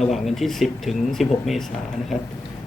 ระหว่างวันที่ 10 ถึง 16 เมษายนนะครับ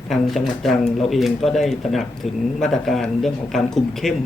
ทางจังหวัดตรังเราเองก็ได้ตระหนักถึงมาตรการเรื่องของการคุมเข้ม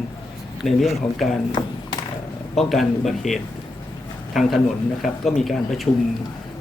ในเรื่องของการป้องกันอุบัติเหตุทางถนนนะครับ ก็มีการประชุม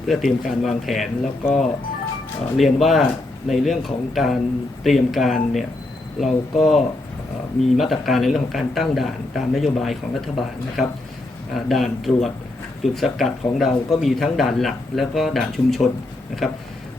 เพื่อเตรียมการวางแผน แล้วก็เรียนว่าในเรื่องของการเตรียมการเนี่ยเราก็มีมาตรการในเรื่องของการตั้งด่านตามนโยบายของรัฐบาลนะครับด่านตรวจ จุดสกัดของเราก็มีทั้งด่านหลักแล้วก็ด่านชุมชนนะครับ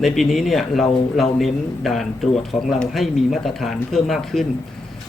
ในปีนี้เนี่ยเราเราเน้นด่านตรวจของเราให้มีมาตรฐานเพิ่มมากขึ้น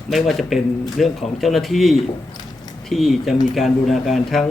ไม่ว่าจะเป็นเรื่องของเจ้าหน้าที่ที่จะมีการบูรณาการทั้ง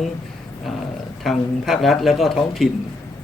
ทางภาครัฐ แล้วก็ท้องถิ่น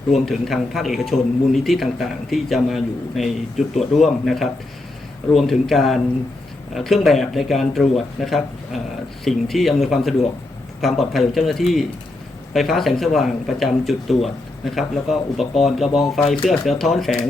รวมถึงทางภาคเอกชน มูลนิธิต่างๆ ที่จะมาอยู่ในจุดตรวจร่วมนะครับ รวมถึงการเครื่องแบบในการตรวจนะครับสิ่งที่อำนวยความสะดวกความปลอดภัยของเจ้าหน้าที่ ฟฟ้าแสงสว่างประจำจุดตรวจนะครับ แล้วก็อุปกรณ์กระบองไฟเสื้อสะท้อนแสง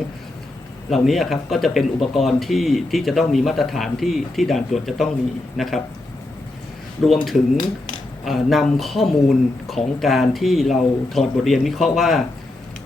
เหล่านี้ครับก็จะเป็นอุปกรณ์ที่ที่จะต้องมีมาตรฐานที่ที่ด่านตรวจจะต้องมีนะครับ รวมถึงอ่านำข้อมูลของการที่เราถอดบทเรียนวิเคราะห์ว่า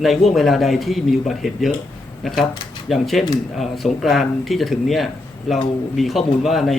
ในห่วงเวลาใดที่มีอุบัติเหตุเยอะนะครับ อย่างเช่นสงกรานที่จะถึงเนี่ยเรามีข้อมูลว่าใน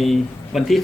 วันที่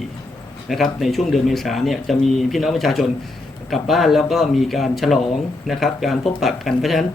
13 14นะครับในช่วงเดือนเมษาเนี่ยจะมีพี่น้องประชาชน กลับบ้านแล้วก็มีการฉลองนะครับ การพบปะกันเพราะฉะนั้น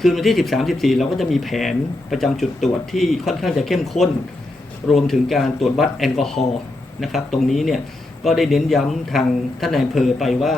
คืนวันที่ 13 14 เราก็จะมีแผนประจำจุดตรวจที่ค่อนข้างจะเข้มข้น รวมถึงการตรวจวัดแอลกอฮอล์นะครับ ตรงนี้เนี่ยก็ได้เน้นย้ำทางท่านนายอำเภอไปว่า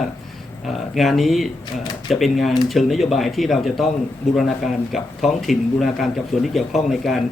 งานนี้จะเป็นงานเชิงนโยบายที่เราจะต้องบูรณาการกับท้องถิ่น บูรณาการกับส่วนที่เกี่ยวข้องในการ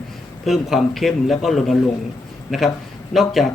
เพิ่มความเข้มและก็รณรงค์นะครับ นอกจาก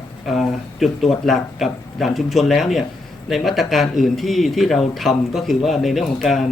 จุดตรวจหลักกับด่านชุมชนแล้วเนี่ย ในมาตรการอื่นที่ที่เราทำก็คือว่าในเรื่องของการ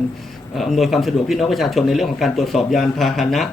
เอ่ออำนวยความสะดวกพี่น้องประชาชนในเรื่องของการตรวจสอบยานพาหนะ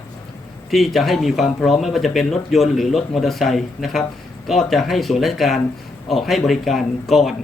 ที่จะให้มีความพร้อมไม่ว่าจะเป็นรถยนต์หรือรถมอเตอร์ไซค์นะครับก็จะให้ส่วนราชการออกให้บริการก่อน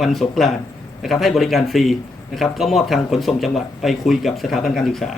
วันสงกรานต์นะครับให้บริการฟรีนะครับก็มอบทางขนส่งจังหวัดไปคุยกับสถาบันการศึกษา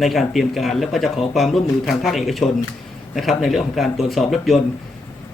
ในการเตรียมการแล้วก็จะขอความร่วมมือทางภาคเอกชนนะครับในเรื่องของการตรวจสอบรถยนต์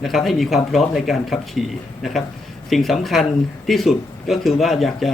นะครับให้มีความพร้อมในการขับขี่นะครับ สิ่งสำคัญที่สุดก็คือว่าอยากจะ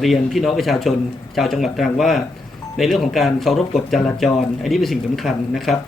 เรียนพี่น้องประชาชน ชาวจังหวัดตรังว่า ในเรื่องของการเคารพกฎจราจร อันนี้เป็นสิ่งสำคัญนะครับ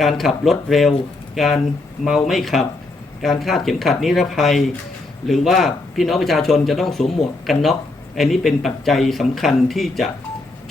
การขับรถเร็ว การเมาไม่ขับ การคาดเข็มขัดนิรภัย หรือว่าพี่น้องประชาชนจะต้องสวมหมวกกันน็อกอันนี้เป็นปัจจัยสำคัญที่จะ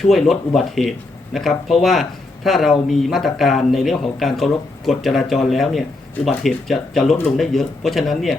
ช่วยลดอุบัติเหตุนะครับ เพราะว่าถ้าเรามีมาตรการในเรื่องของการเคารพกฎจราจรแล้วเนี่ยอุบัติเหตุจะจะลดลงได้เยอะ เพราะฉะนั้นเนี่ย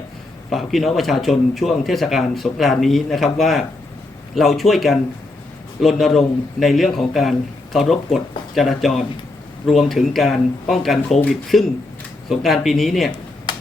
ฝากพี่น้องประชาชนช่วงเทศกาลสงกรานต์นี้นะครับว่าเราช่วยกันรณรงค์ในเรื่องของการเคารพกฎจราจร รวมถึงการป้องกันโควิด ซึ่งสงการปีนี้เนี่ย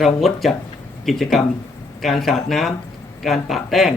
เรางดจัดกิจกรรม การสาดน้ำการปะแป้ง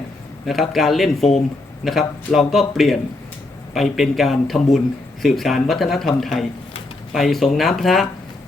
นะครับ การเล่นโฟมนะครับ เราก็เปลี่ยนไปเป็นการทำบุญสืบสารวัฒนธรรมไทย ไปส่งน้ำพระ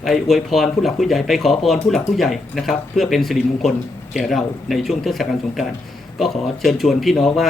ไปอวยพรผู้หลักผู้ใหญ่ไปขอพรผู้หลักผู้ใหญ่นะครับ เพื่อเป็นสิริมงคล แก่เราในช่วงเทศกาลสงการก็ขอเชิญชวนพี่น้องว่า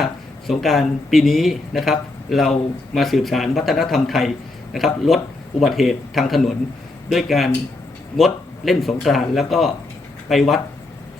สงการปีนี้นะครับ เรามาสืบสารวัฒนธรรมไทยนะครับ ลดอุบัติเหตุทางถนน ด้วยการงดเล่นสงกรานต์แล้วก็ไปวัด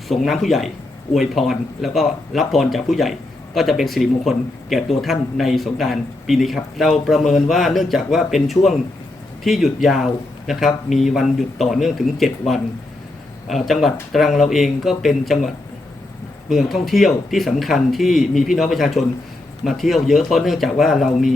ส่งน้ำผู้ใหญ่ อวยพร แล้วก็รับพรจากผู้ใหญ่ ก็จะเป็นสิริมงคลแก่ตัวท่านในสงการปีนี้ครับ เราประเมินว่าเนื่องจากว่าเป็นช่วงที่หยุดยาวนะครับ มีวันหยุดต่อเนื่องถึง 7 วัน จังหวัดตรังเราเองก็เป็นจังหวัดเมืองท่องเที่ยวที่สำคัญที่มีพี่น้องประชาชนมาเที่ยวเยอะเพราะเนื่องจากว่าเรามี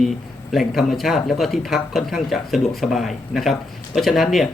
แหล่งธรรมชาติแล้วก็ที่พักค่อนข้างจะสะดวกสบายนะครับ เพราะฉะนั้นเนี่ย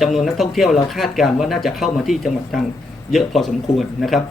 จำนวนนักท่องเที่ยวเราคาดการณ์ว่าน่าจะเข้ามาที่จังหวัดตรังเยอะพอสมควรนะครับ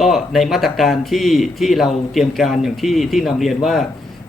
ก็ในมาตรการที่ที่เราเตรียมการอย่างที่ที่นำเรียนว่า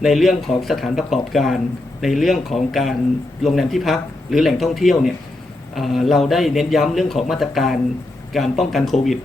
ในเรื่องของสถานประกอบการ ในเรื่องของการโรงแรมที่พัก หรือแหล่งท่องเที่ยวเนี่ย เราได้เน้นย้ำเรื่องของมาตรการการป้องกันโควิด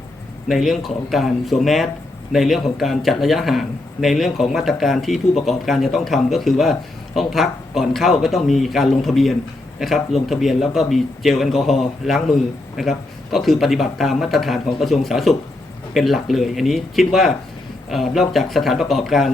ในเรื่องของการสวมแมสในเรื่องของการจัดระยะห่าง ในเรื่องของมาตรการที่ผู้ประกอบการจะต้องทำก็คือว่าห้องพักก่อนเข้าก็ต้องมีการลงทะเบียนนะครับลงทะเบียนแล้วก็มีเจลแอลกอฮอล์ล้างมือนะครับก็คือปฏิบัติตามมาตรฐานของกระทรวงสาธารณสุขเป็นหลักเลย อันนี้คิดว่าอนอกจากสถานประกอบการ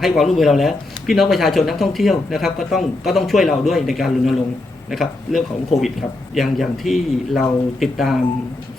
ให้ความร่วมมือเราแล้ว พี่น้องประชาชนนักท่องเที่ยวนะครับก็ต้องก็ต้องช่วยเราด้วยในการรณรงค์ นะครับเรื่องของโควิดครับอย่างอย่างที่เราติดตาม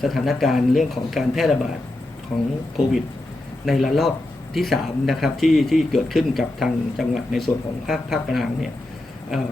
สถานการณ์เรื่องของการแพร่ระบาดของโควิด ในระลอกที่3นะครับที่ที่เกิดขึ้นกับทางจังหวัดในส่วนของภาคภาคกลางเนี่ย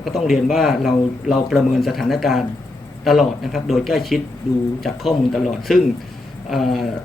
ก็ต้องเรียนว่าเราเราประเมินสถานการณ์ตลอดนะครับ โดยใกล้ชิดดูจากข้อมูลตลอด ซึ่งเ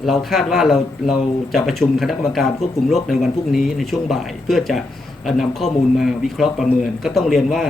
เราคาดว่าเราเราจะประชุมคณะกรรมการควบคุมโรคในวันพรุ่งนี้ในช่วงบ่าย เพื่อจะเอ่อนำข้อมูลมาวิเคราะห์ประเมิน ก็ต้องเรียนว่า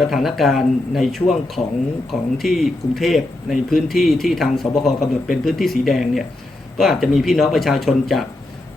สถานการณ์ในช่วงของของที่กรุงเทพในพื้นที่ที่ทางสบคกำหนดเป็นพื้นที่สีแดงเนี่ยก็อาจจะมีพี่น้องประชาชนจาก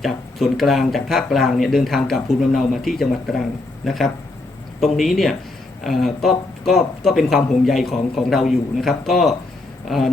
จากส่วนกลางจากภาคกลางเนี่ยเดินทางกลับภูมิลำเนามาที่จังหวัดตรังนะครับ ตรงนี้เนี่ยก็ก็ก็เป็นความห่วงใยของของเราอยู่นะครับ ก็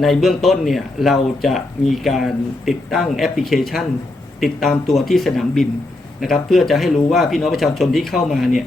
ในเบื้องต้นเนี่ยเราจะมีการติดตั้งแอปพลิเคชัน ติดตามตัวที่สนามบินนะครับ เพื่อจะให้รู้ว่าพี่น้องประชาชนที่เข้ามาเนี่ย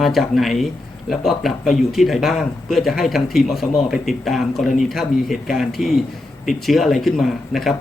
มาจากไหน แล้วก็กลับไปอยู่ที่ไหนบ้าง เพื่อจะให้ทางทีมอสมอไปติดตาม กรณีถ้ามีเหตุการณ์ที่ติดเชื้ออะไรขึ้นมานะครับ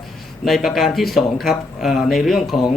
ในประการที่สองครับในเรื่องของ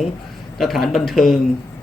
สถานบันเทิง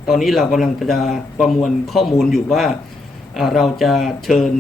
ตอนนี้เรากำลังจะประมวลข้อมูลอยู่ว่าเราจะเชิญ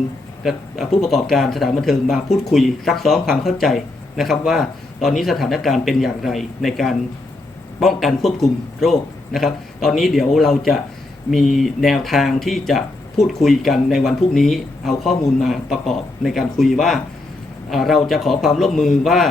ผู้ประกอบการสถานบันเทิงมาพูดคุยซักซ้อมความเข้าใจนะครับ ว่าตอนนี้สถานการณ์เป็นอย่างไรในการป้องกันควบคุมโรคนะครับ ตอนนี้เดี๋ยวเราจะมีแนวทางที่จะ พูดคุยกันในวันพรุ่งนี้เอาข้อมูลมาประกอบในการคุยว่าเราจะขอความร่วมมือว่า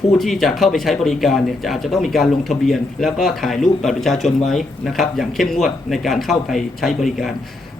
ผู้ที่จะเข้าไปใช้บริการเนี่ยจะอาจจะต้องมีการลงทะเบียน แล้วก็ถ่ายรูปบัตรประชาชนไว้นะครับ อย่างเข้มงวดในการเข้าไปใช้บริการ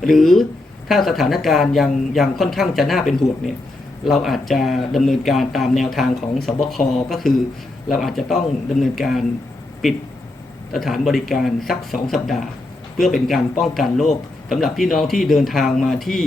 หรือถ้าสถานการณ์ยังยังค่อนข้างจะน่าเป็นห่วงเนี่ยเราอาจจะดำเนินการตามแนวทางของสบคก็คือ เราอาจจะต้องดำเนินการปิดสถานบริการสักสองสัปดาห์ เพื่อเป็นการป้องกันโรค สำหรับพี่น้องที่เดินทางมาที่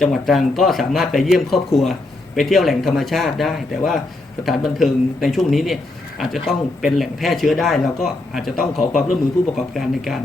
จังหวัดตรังก็สามารถไปเยี่ยมครอบครัว ไปเที่ยวแหล่งธรรมชาติได้ แต่ว่าสถานบันเทิงในช่วงนี้เนี่ยอาจจะต้องเป็นแหล่งแพร่เชื้อได้ เราก็อาจจะต้องขอความร่วมมือผู้ประกอบการในการ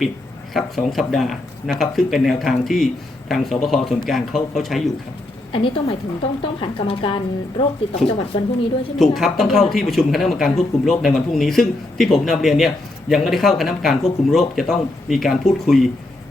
ปิดสักสองสัปดาห์นะครับ ซึ่งเป็นแนวทางที่ทางสบคส่วนกลางเขาเขาใช้อยู่ครับ อันนี้ต้องหมายถึงต้องต้องผ่านกรรมการโรคติดต่อถูกจังหวัดวันพรุ่งนี้ด้วยใช่ไหมถูกครับต้องเข้าที่ประชุมคณะกรรมการควบคุมโรคในวันพรุ่งนี้ ซึ่งที่ผมนำเรียนเนี่ยยังไม่ได้เข้าคณะกรรมการควบคุมโรคจะต้องมีการพูดคุย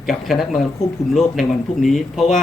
กับคณะกรรมการควบคุมโรคในวันพรุ่งนี้ เพราะว่า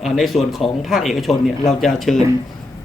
เอ่อในส่วนของภาคเอกชนเนี่ยเราจะเชิญ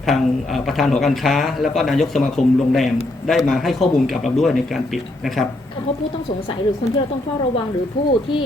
ทางเอ่อประธานหอการค้า แล้วก็นายกสมาคมโรงแรมได้มาให้ข้อมูลกับเราด้วยในการปิดนะครับเพราะผู้ต้องสงสัยหรือคนที่เราต้องเฝ้าระวังหรือผู้ที่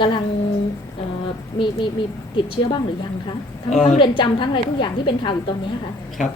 กำลังเอ่อมีมีมีติดเชื้อบ้างหรือยังคะทั้งเอ่อทั้งเรือนจำทั้งอะไรทุกอย่างที่เป็นข่าวอยู่ตอนนี้ค่ะครับ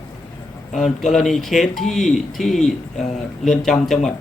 เอ่อกรณีเคสที่ที่เอ่อเรือนจำจังหวัด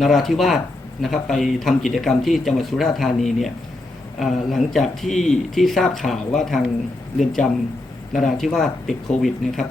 นราธิวาสนะครับไปทำกิจกรรมที่จังหวัดสุราษฎร์ธานีเนี่ยเอ่อ หลังจากที่ที่ทราบข่าวว่าทางเรือนจำนราธิวาสติดโควิดเนะครับ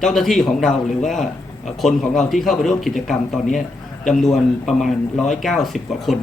เจ้าหน้าที่ของเราหรือว่าคนของเราที่เข้าไปร่วมกิจกรรมตอนนี้จำนวนประมาณ 190 กว่าคน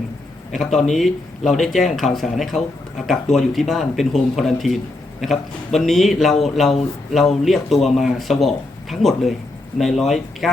นะครับตอนนี้เราได้แจ้งข่าวสารให้เขากักตัวอยู่ที่บ้านเป็นโฮมควอรันทีนนะครับวันนี้เราเราเราเรียกตัวมาสวอปทั้งหมดเลยใน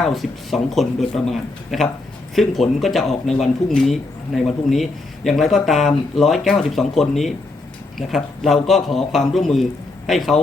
192 คนโดยประมาณนะครับ ซึ่งผลก็จะออกในวันพรุ่งนี้ในวันพรุ่งนี้ อย่างไรก็ตาม 192 คนนี้นะครับ เราก็ขอความร่วมมือให้เขา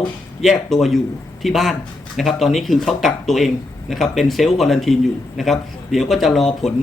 แยกตัวอยู่ที่บ้านนะครับ ตอนนี้คือเขากักตัวเองนะครับ เป็นเซลล์ควอลันทีนอยู่นะครับ เดี๋ยวก็จะรอผล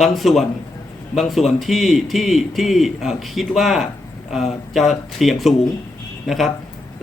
บางส่วนบางส่วนที่ที่ที่คิดว่าจะเสี่ยงสูงนะครับ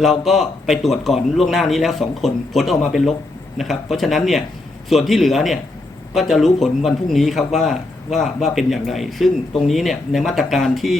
เราก็ไปตรวจก่อนล่วงหน้านี้แล้วสองคน ผลออกมาเป็นลบนะครับ เพราะฉะนั้นเนี่ยส่วนที่เหลือเนี่ย ก็จะรู้ผลวันพรุ่งนี้ครับว่าว่าว่าเป็นอย่างไร ซึ่งตรงนี้เนี่ยในมาตรการที่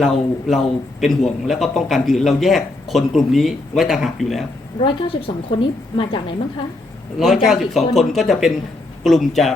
เราเราเป็นห่วงแล้วก็ป้องกันคือเราแยกคนกลุ่มนี้ไว้ต่างหากอยู่แล้ว 192 คนนี้มาจากไหนบ้างคะ 192 คนก็จะเป็นกลุ่มจาก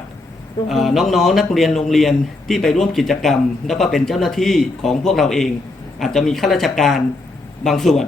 โรงเรีเอ่ยอนน้องๆนักเรียนโรงเรียนที่ไปร่วมกิจกรรม แล้วก็เป็นเจ้าหน้าที่ของพวกเราเอง อาจจะมีข้าราชการบางส่วน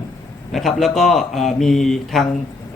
นะครับ แล้วก็เอ่อมีทาง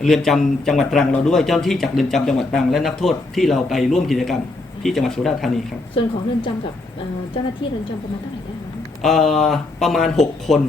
เรือนจำจังหวัดตรังเราด้วยเจ้าหน้าที่จากเรือนจำจังหวัดตรังและนักโทษที่เราไปร่วมกิจกรรมที่จังหวัดสุราษฎร์ธานีครับส่วนของเรือนจำกับเอ่อเจ้าหน้าที่เรือนจำประมาณเท่าไหร่ได้คะเอ่อประมาณ 6 คน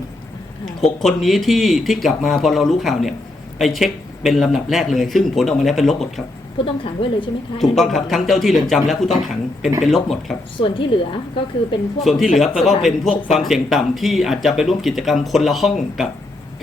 ค่ะ6คนนี้ที่ที่กลับมาพอเรารู้ข่าวเนี่ย ไปเช็คเป็นลำดับแรกเลย ซึ่งผลออกมาแล้วเป็นลบหมดครับผู้ต้องขังด้วยเลยใช่ไหมคะถูกต้องครับทั้งเจ้าที่เรือนจำและผู้ต้องขังเป็นเป็นลบหมดครับ ส่วนที่เหลือก็คือเป็นพวกส่วนที่เหลือก็เป็นพวกศึษความเสี่ยงต่ำที่อาจจะไปร่วมกิจกรรมคนละห้องกับ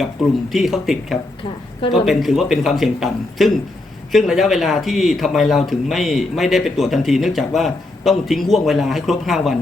กับกลุ่มที่เขาติดครับค่ะก็เป็นถือว่าเป็นความเสี่ยงต่ำซึ่งซึ่งระยะเวลาที่ทำไมเราถึงไม่ไม่ได้ไปตรวจทันที เนื่องจากว่าต้องทิ้งห่วงเวลาให้ครบ 5 วัน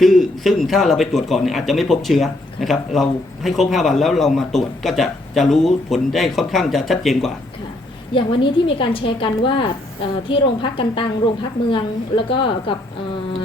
คือซึ่งถ้าเราไปตรวจก่อนเนี่ยอาจจะไม่พบเชื้อนะครับ เราให้ครบ 5 วันแล้วเรามาตรวจก็จะจะรู้ผลได้ค่อนข้างจะชัดเจนกว่าค่ะอย่างวันนี้ที่มีการแชร์กันว่าเอ่อที่โรงพักกันตังโรงพักเมือง แล้วก็กับเอ่อ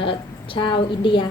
ชาวอินเดีย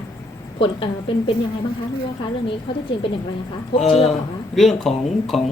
ผลเอ่อเป็นเป็นยังไงบ้างคะคุณว่าคะเรื่องนี้ข้อเท็จจริงเป็นอย่างไรคะพบเชื้อเปล่าคะเรื่องของของ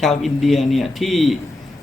ชาวอินเดียเนี่ยที่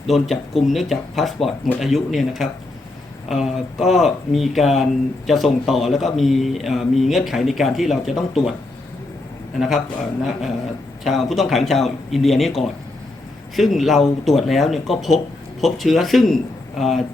โดนจับกลุ่มเนื่องจากพาสปอร์ตหมดอายุเนี่ยนะครับก็มีการจะส่งต่อแล้วก็มีมีเงื่อนไขในการที่เราจะต้องตรวจนะครับชาวผู้ต้องขังชาวอินเดียนี่ก่อน ซึ่งเราตรวจแล้วเนี่ยก็พบพบเชื้อซึ่ง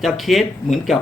จะเคสเหมือนกับ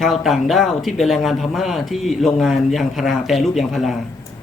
ชาวต่างด้าวที่เป็นแรงงานพม่าที่โรงงานยางพาราแปรรูปยางพารา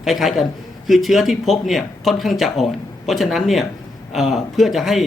คล้ายๆกัน คือเชื้อที่พบเนี่ยค่อนข้างจะอ่อน เพราะฉะนั้นเนี่ยเพื่อจะให้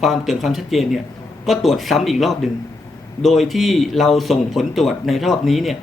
ความเกิดความชัดเจนเนี่ยก็ตรวจซ้ำอีกรอบหนึ่งโดยที่เราส่งผลตรวจในรอบนี้เนี่ย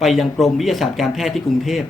ไปยังกรมวิทยาศาสตร์การแพทย์ที่กรุงเทพ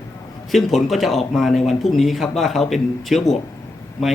ซึ่งผลก็จะออกมาในวันพรุ่งนี้ครับว่าเขาเป็นเชื้อบวกไหม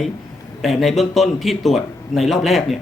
แต่ในเบื้องต้นที่ตรวจในรอบแรกเนี่ย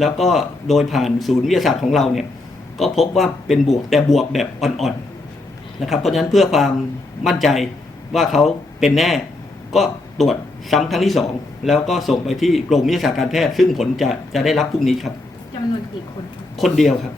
แล้วก็โดยผ่านศูนย์วิทยาศาสตร์ของเราเนี่ย ก็พบว่าเป็นบวกแต่บวกแบบอ่อนๆนะครับ เพราะฉะนั้นเพื่อความมั่นใจว่าเขาเป็นแน่ก็ตรวจซ้ำครั้งที่สองแล้วก็ส่งไปที่กรมวิทยาศาสตร์การแพทย์ ซึ่งผลจะจะได้รับพรุ่งนี้ครับจำนวนกี่คน คนเดียวครับ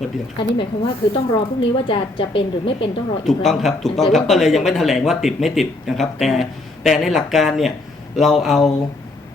คนเดียวครับอันนี้หมายความว่าคือต้องรอพรุ่งนี้ว่าจะจะเป็นหรือไม่เป็นต้องรออีกถูกต้องครับ ถูกต้องครับแต่ก็ว่าเลยยังไม่แถลงว่าติดไม่ติดนะครับ แต่แต่ในหลักการเนี่ยเราเอา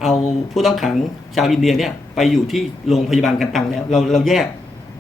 เอาผู้ต้องขังชาวอินเดียเนี่ยไปอยู่ที่โรงพยาบาลกันตังแล้ว เราเราแยก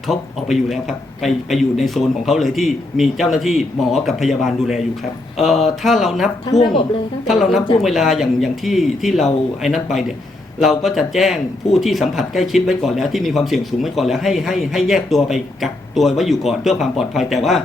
เขาออกไปอยู่แล้วครับ ไปไปอยู่ในโซนของเขาเลยที่มีเจ้าหน้าที่หมอกับพยาบาลดูแลอยู่ครับเอ่อถ้าเรานับทั้งพ่วงระบบเลยตั้งแต่ถ้าเรานับมพ่วงเวลาอย่างอย่างที่ที่เราไอ้นั่นไปเนี่ยเราก็จะแจ้งผู้ที่สัมผัสใกล้ชิดไว้ก่อนแล้ว ที่มีความเสี่ยงสูงไว้ก่อนแล้วให้ให้ให้แยกตัวไปกักตัวไว้อยู่ก่อนเพื่อความปลอดภัย แต่ว่า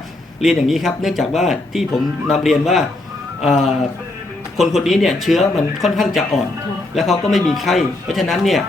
เรียนอย่างนี้ครับ เนื่องจากว่าที่ผมนำเรียนว่าเอ่อคนคนนี้เนี่ยเชื้อมันค่อนข้างจะอ่อนค่ะแล้วเขาก็ไม่มีไข้ เพราะฉะนั้นเนี่ย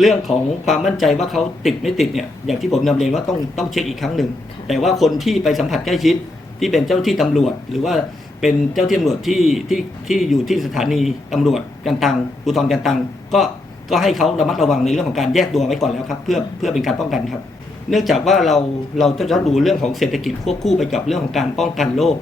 เรื่องของความมั่นใจว่าเขาติดไม่ติดเนี่ยอย่างที่ผมนำเรียนว่าต้องต้องเช็คอีกครั้งหนึ่งค่ะแต่ว่าคนที่ไปสัมผัสใกล้ชิดที่เป็นเจ้าที่ตำรวจ หรือว่าเป็นเจ้าที่ตำรวจที่ที่ที่อยู่ที่สถานีตำรวจกันตังภูธรกันตังก็ก็ให้เขาระมัดระวังในเรื่องของการแยกตัวไว้ก่อนแล้วครับเพื่อเพื่อเป็นการป้องกันครับ เนื่องจากว่าเราเราจะต้องดูเรื่องของเศรษฐกิจควบคู่ไปกับเรื่องของการป้องกันโรค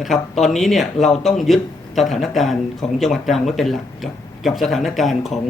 นะครับ ตอนนี้เนี่ยเราต้องยึดสถานการณ์ของจังหวัดตรังไว้เป็นหลักกับกับสถานการณ์ของ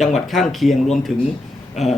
จังหวัดข้างเคียงรวมถึง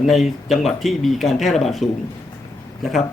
ในจังหวัดที่มีการแพร่ระบาดสูงนะครับ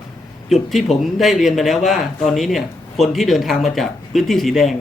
จุดที่ผมได้เรียนไปแล้วว่า ตอนนี้เนี่ยคนที่เดินทางมาจากพื้นที่สีแดง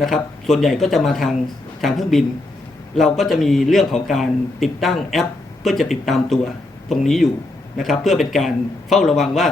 นะครับ ส่วนใหญ่ก็จะมาทางทางเครื่องบิน เราก็จะมีเรื่องของการติดตั้งแอป เพื่อจะติดตามตัวตรงนี้อยู่นะครับ เพื่อเป็นการเฝ้าระวังว่า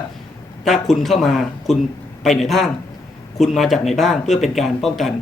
ถ้าคุณเข้ามาคุณไปไหนบ้าง คุณมาจากไหนบ้าง เพื่อเป็นการป้องกัน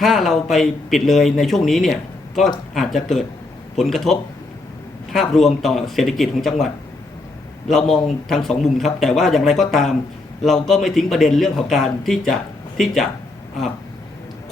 ถ้าเราไปปิดเลยในช่วงนี้เนี่ยก็อาจจะเกิด ผลกระทบภาพรวมต่อเศรษฐกิจของจังหวัด เรามองทางสองมุมครับ แต่ว่าอย่างไรก็ตาม เราก็ไม่ทิ้งประเด็นเรื่องของการที่จะที่จะอ่า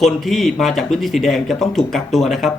คนที่มาจากพื้นที่สีแดงจะต้องถูกกักตัวนะครับ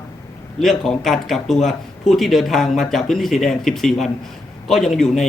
เรื่องของการกักตัวผู้ที่เดินทางมาจากพื้นที่สีแดง 14 วัน ก็ยังอยู่ใน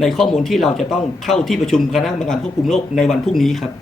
ในข้อมูลที่เราจะต้องเข้าที่ประชุมคณะกรรมการควบคุมโรคในวันพรุ่งนี้ครับ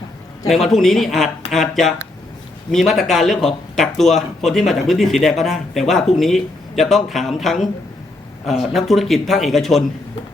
ค่ะในวันพรุ่งนี้นี่อาจอาจจะ มีมาตรการเรื่องของกักตัวคนที่มาจากพื้นที่สีแดงก็ได้ แต่ว่าพรุ่งนี้จะต้องถามทั้งนักธุรกิจภาคเอกชน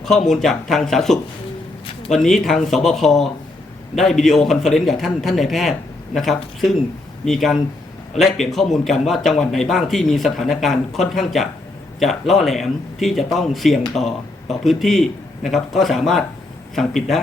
ข้อมูลจากทางสาธารณสุข วันนี้ทางสบคได้วิดีโอคอนเฟอเรนซ์กับท่านท่านนายแพทย์นะครับ ซึ่งมีการแลกเปลี่ยนข้อมูลกันว่าจังหวัดไหนบ้างที่มีสถานการณ์ค่อนข้างจะจะล่อแหลมที่จะต้องเสี่ยงต่อต่อพื้นที่นะครับ ก็สามารถสั่งปิดได้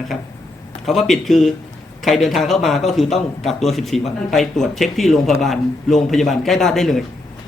นะครับคำว่าปิดคือ ใครเดินทางเข้ามาก็คือต้องกักตัว 14 วันไปตรวจเช็คที่โรงพยาบาลโรงพยาบาลใกล้บ้านได้เลย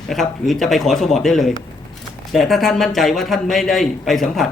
นะครับ หรือจะไปขอสวอปได้เลย แต่ถ้าท่านมั่นใจว่าท่านไม่ได้ไปสัมผัส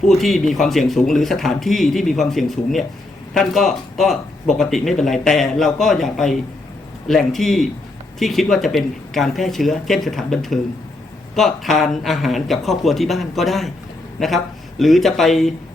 ผู้ที่มีความเสี่ยงสูง หรือสถานที่ที่มีความเสี่ยงสูงเนี่ย ท่านก็ก็ปกติไม่เป็นไรแต่เราก็อย่าไปแหล่งที่ที่คิดว่าจะเป็นการแพร่เชื้อ เช่นสถานบันเทิง ก็ทานอาหารกับครอบครัวที่บ้านก็ได้นะครับ หรือจะไป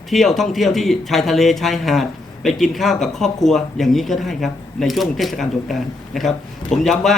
เที่ยวท่องเที่ยวที่ชายทะเลชายหาด ไปกินข้าวกับครอบครัวอย่างนี้ก็ได้ครับ ในช่วงเทศกาลสงการนะครับ ผมย้ำว่า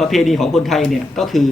ประเพณีของคนไทยเนี่ยก็คือ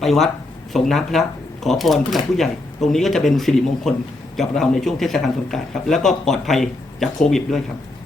ไปวัดส่งน้ำพระขอพรผู้หลักผู้ใหญ่ ตรงนี้ก็จะเป็นสิริมงคลกับเราในช่วงเทศกาลสงการครับ แล้วก็ปลอดภัยจากโควิดด้วยครับ